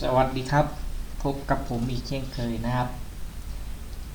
สวัสดีครับ พบกับผมอีกเช่นเคยนะครับ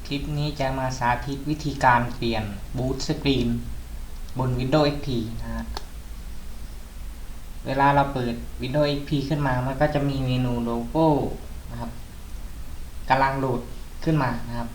คลิปนี้จะมาสาธิตวิธีการเปลี่ยนบูตสกรีนบน Windows XP นะฮะเวลาเราเปิด Windows XP ขึ้นมา มันก็จะมีเมนูโลโก้นะครับกำลังโหลดขึ้นมานะครับ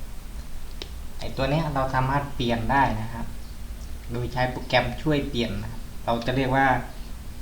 ไอตัวนี้เราสามารถเปลี่ยนได้นะครับ โดยใช้โปรแกรมช่วยเปลี่ยนนะครับ เราจะเรียกว่า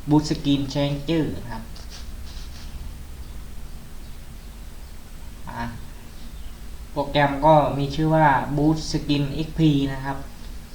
Boot Screen Changer นะครับ อะ โปรแกรมก็มีชื่อว่า Boot Skin XP นะครับ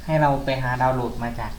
ให้เราไปหาดาวน์โหลดมาจาก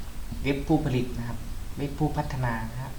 เว็บผู้ผลิตนะครับ เว็บผู้พัฒนานะครับ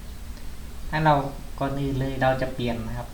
ถ้าเราก่อนอื่นเลยเราจะเปลี่ยนนะครับ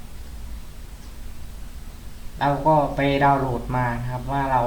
เราก็ไปดาวน์โหลดมานะครับ ว่าเรา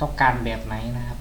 ต้องการแบบไหนนะครับ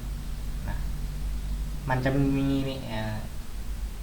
มันจะมีอ่อ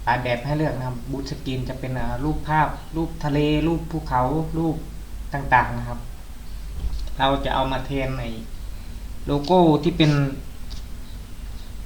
หลายแบบให้เลือกนะครับ บูตสกินจะเป็นรูปภาพ รูปทะเล รูปภูเขา รูปต่างๆนะครับ เราจะเอามาเทนในโลโก้ที่เป็น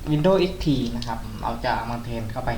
Windows XP นะครับ เราจะเอามาเทนเข้าไป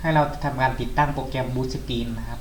ให้เราทำการติดตั้งโปรแกรม Boot Screen นะครับ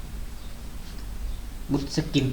Boot Screen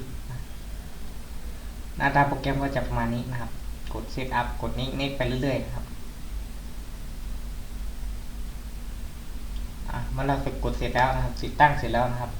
หน้าตาโปรแกรมก็จะประมาณนี้นะครับ กด Setup กดนี้นี้ไปเรื่อยๆนะครับเมื่อเรากดเสร็จแล้วนะครับติดตั้งเสร็จแล้วนะครับ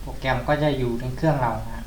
โปรแกรมก็จะอยู่ในเครื่องเรานะฮะ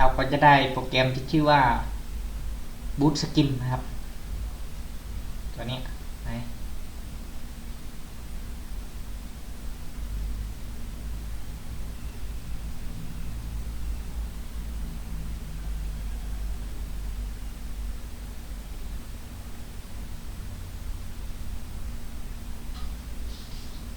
เราก็จะได้โปรแกรมที่ชื่อว่า Boot Skin นะครับ ตัวนี้ไหน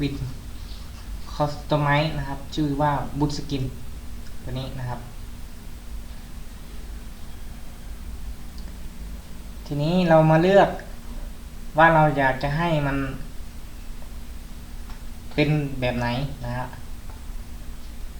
วิดคอสตอมไมนะครับ ชื่อว่า Boot Skin ตัวนี้นะครับ ทีนี้เรามาเลือกว่าเราอยากจะให้มัน เป็นแบบไหนนะฮะ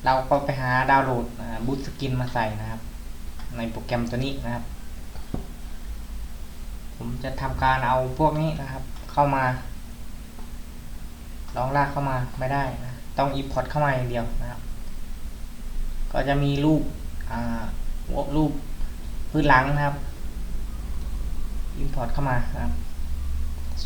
เราก็ไปหาดาวน์โหลดบูตสกินมาใส่นะครับ ในโปรแกรมตัวนี้นะครับ ผมจะทำการเอาพวกนี้นะครับ เข้ามาลองลากเข้ามาไม่ได้นะต้อง import เข้ามาอย่างเดียวนะครับ ก็จะมีรูปอ่ารูปพื้นหลังนะครับ import เข้ามานะครับ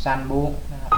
sunbook นะครับ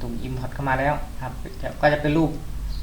ถูก import เข้ามาแล้วครับก็จะเป็นรูป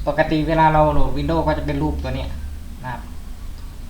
ปกติเวลาเราโหลด Windows ก็จะเป็นรูปตัวนี้นะครับ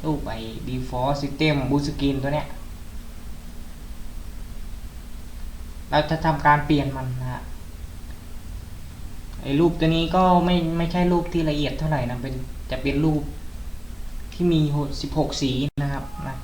รูปไอ้ default system boot screen ตัวเนี้ยเราจะทำการเปลี่ยนมันนะฮะไอ้รูปตัวนี้ก็ไม่ไม่ใช่รูปที่ละเอียดเท่าไหร่นะเป็นจะเป็นรูปที่มี 16 สีนะครับนะ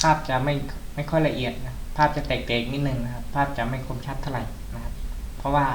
ภาพจะไม่ไม่ค่อยละเอียดนะภาพจะแตกๆนิดนึงนะครับ ภาพจะไม่คมชัดเท่าไหร่นะครับ เพราะว่า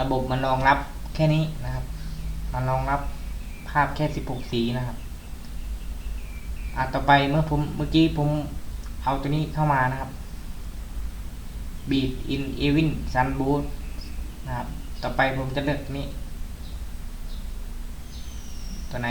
ระบบมันรองรับแค่นี้นะครับ มันรองรับภาพแค่ 16 สีนะครับอะต่อไปเมื่อผมเมื่อกี้ผมเอาตัวนี้เข้ามานะครับ Beat in Evin Sun Boot นะครับ ต่อไปผมจะเลือกตัวนี้ ตัวไหน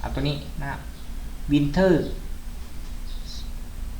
เอาตัวนี้นะครับ Winter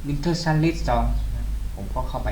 Winter Sunlit 2นะผมก็เข้าไป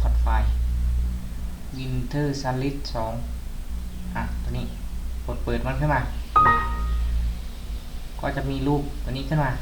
พอร์ตไฟล์ Winter Sunlit 2อะ ตัวนี้กดเปิดมันขึ้นมา ก็จะมีรูปตัวนี้ขึ้นมา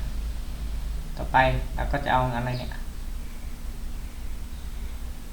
ต่อไปเราก็จะเอาอะไรเนี่ย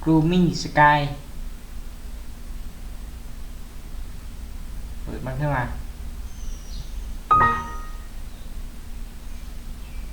Gloomy Sky เปิดมันขึ้นมา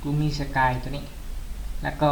กูมีสกายตัวนี้ แล้วก็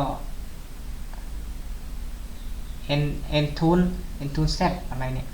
n n t u n n t u n z อะไรเนี่ย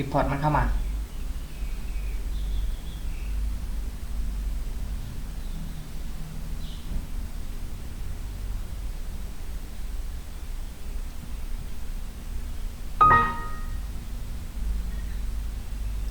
import มันเข้ามา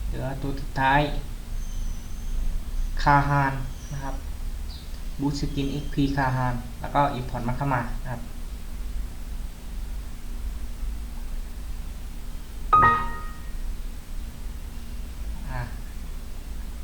เหลือตัวสุดท้าย คาฮานนะครับ บูตสกิน XP คาฮานแล้วก็ import มันเข้ามาครับ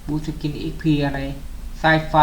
บูตสกิน XP อะไรไซไฟ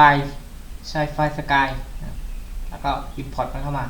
ไซไฟสกายแล้วก็ import มันเข้ามา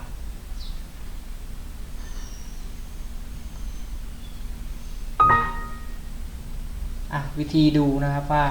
อะวิธีดูนะครับว่า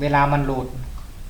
เวลามันโหลด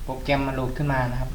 โปรแกรมมันโหลดขึ้นมานะครับ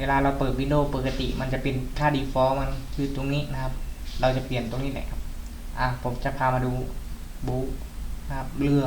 เวลาเราเปิด Windows ปกติ มันจะเป็นค่า default มันคือตรงนี้นะครับ เราจะเปลี่ยนตรงนี้แหละครับ อะผมจะพามาดูบูนะครับเรือ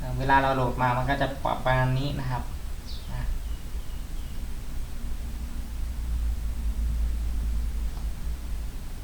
อเวลาเราโหลดมามันก็จะประมาณนี้นะครับ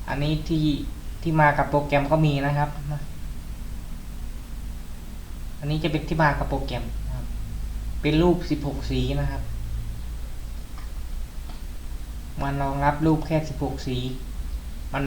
อันนี้ที่ที่มากับโปรแกรมก็มีนะครับ อันนี้จะเป็นที่มากับโปรแกรมครับเป็นรูป 16 สีนะครับ มันรองรับรูปแค่ 16 สี มัน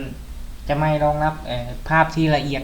จะไม่รองรับภาพที่ละเอียด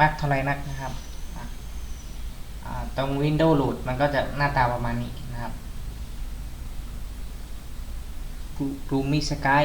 มากเท่าไรนักนะครับ ตรง Windows Load มันก็จะหน้าตาประมาณนี้นะครับ g ูมิสกาย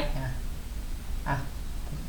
อะ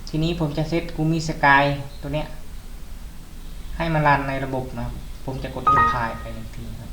ทีนี้ผมจะเซต g ูมิสกายตัวเนี้ย ให้มันรันในระบบนะครับ ผมจะกด apply ไปหนึ่งทีครับ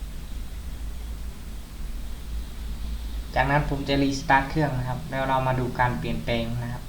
จากนั้นผมจะรีสตาร์ทเครื่องนะครับ แล้วเรามาดูการเปลี่ยนแปลงนะครับ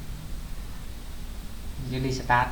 จะรีสตาร์ท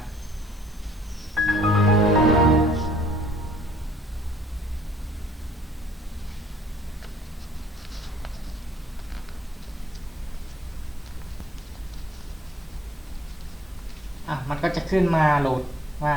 อะมันก็จะขึ้นมาโหลดว่า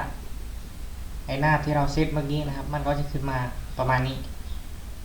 ไอหน้าที่เราเซตเมื่อกี้นะครับ มันก็จะขึ้นมาประมาณนี้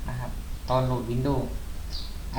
นะครับ ตอนโหลด Windows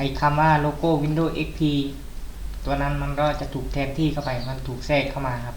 ไอคำว่าโลโก้ Windows XP ตัวนั้นมันก็จะถูกแทนที่เข้าไป มันถูกแทรกเข้ามาครับ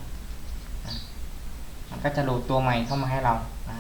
มันก็จะโหลดตัวใหม่เข้ามาให้เรานะ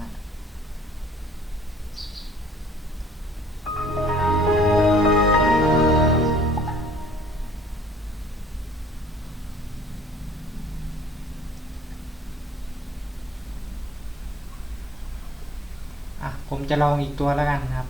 อะผมจะลองอีกตัวแล้วกันครับ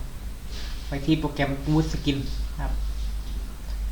ไปที่โปรแกรม Wood Skin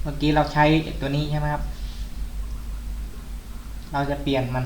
เมื่อกี้เราใช้ตัวนี้ใช่ไหมครับ เราจะเปลี่ยนมัน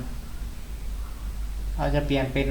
เราจะเปลี่ยนเป็น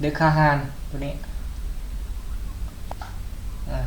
เดคาฮานตัวนี้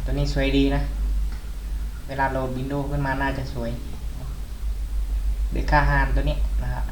ตัวนี้สวยดีนะ เวลาโหลดวินโดว์ขึ้นมาน่าจะสวย เดคาฮานตัวนี้นะครับ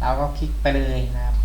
เราก็คลิกไปเลยนะครับ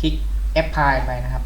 คลิกแอปพลายไปนะครับ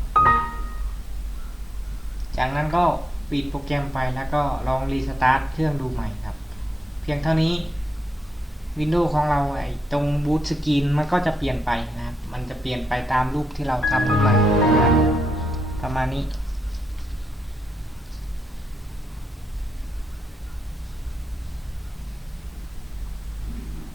จากนั้นก็ ปิดโปรแกรมไปแล้วก็ลองรีสตาร์ทเครื่องดูใหม่ครับ เพียงเท่านี้ Windows ของเราไอ้ตรงบูตสกรีนมันก็จะเปลี่ยนไปนะครับ มันจะเปลี่ยนไปตามรูปที่เราทำขึ้นมาประมาณนี้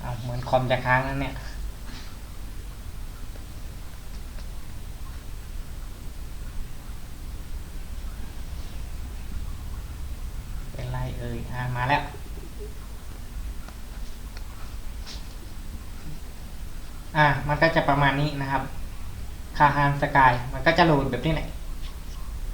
เอาเหมือนคอมจะค้างแล้วเนี่ย เป็นไรเอ่ยอ่ามาแล้ว อ่ามันก็จะประมาณนี้นะครับคาฮานสกายมันก็จะโหลดแบบนี้แหละ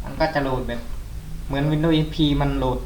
มันก็จะโหลดแบบ เหมือน Windows XP มันโหลด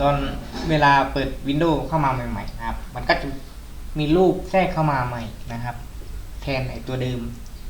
ตอนเวลาเปิด Windows เข้ามาใหม่ๆนะครับ มันก็จะมีรูปแทรกเข้ามาใหม่นะครับ แทนไอตัวเดิม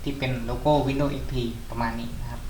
ที่เป็นโลโก้ Windows XP ประมาณนี้นะครับ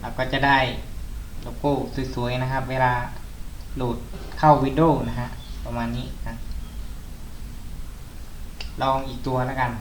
เราก็จะได้โลโก้สวยๆนะครับ เวลา โหลดเข้า Windows นะฮะ ประมาณนี้นะ ลองอีกตัวแล้วกัน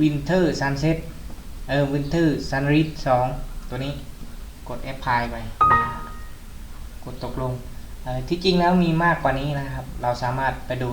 Winter Sunset เออ Winter Sunrise 2ตัวนี้กด Apply ไป กดตกลงที่จริงแล้วมีมากกว่านี้นะครับ เราสามารถไปดู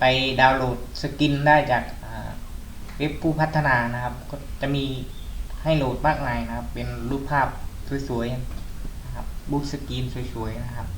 ไปดาวน์โหลดสกินได้จาก เว็บผู้พัฒนานะครับ ก็จะมีให้โหลดมากมายนะครับ เป็นรูปภาพสวยๆนะครับบุ๊กสกรีนสวยๆนะครับ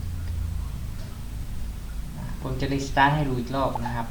ผมจะรีสตาร์ทให้ดูอีกรอบนะครับ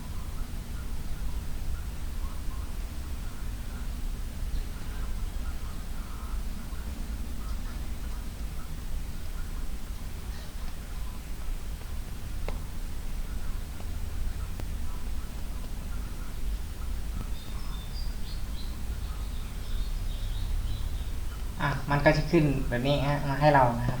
อะมันก็จะขึ้นแบบนี้ฮะมาให้เรานะครับ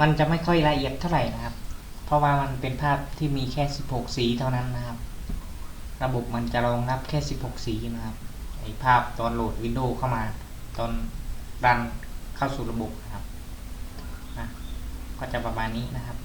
มันจะไม่ค่อยละเอียดเท่าไหร่นะครับ เพราะว่ามันเป็นภาพที่มีแค่ 16 สีเท่านั้นนะครับ ระบบมันจะรองรับแค่ 16 สีนะครับไอภาพตอนโหลด Windows เข้ามา ตอนรันเข้าสู่ระบบนะครับอะก็จะประมาณนี้นะครับ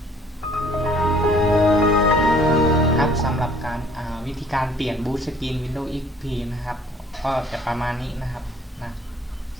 ครับสำหรับการวิธีการเปลี่ยนบูตสกรีน Windows XP นะครับ ก็จะประมาณนี้นะครับ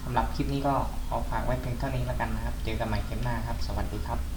สำหรับคลิปนี้ก็ขอฝากไว้เพียงเท่านี้แล้วกันนะครับ เจอกันใหม่คลิปหน้าครับ สวัสดีครับ